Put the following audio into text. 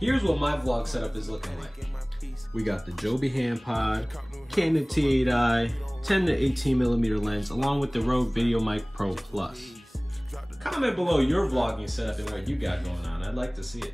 Here's what my vlog setup is looking like. We got the Joby hand pod, Canon T8i, 10 to 18 millimeter lens, along with the Rode VideoMic Pro Plus. Comment below your vlogging setup and what you got going on. I'd like to see it.